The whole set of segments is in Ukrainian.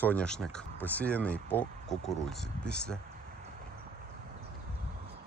Соняшник посіяний по кукурудзі. Після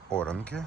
оранки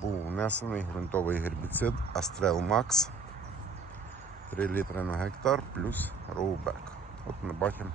був внесений ґрунтовий гербіцид Astrel Max 3 літри на гектар плюс роубек. От ми бачимо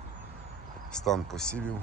стан посівів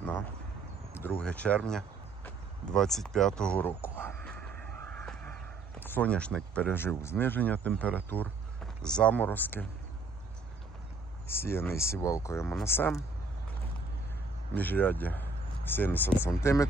на 2 червня 2025 року. Соняшник пережив зниження температур, заморозки, сіяний сівалкою моносем, міжряддя 70 см,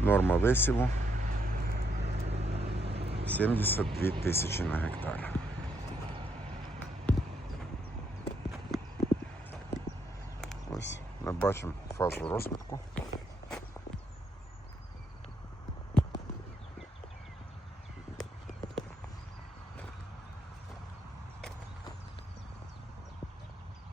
норма висіву 72 тисячі на гектар. Ось ми бачимо фазу розвитку.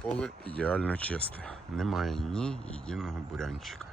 Поле ідеально чисте. Немає ні єдиного бурянчика.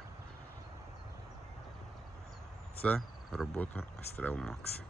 Це робота Астрел Макс.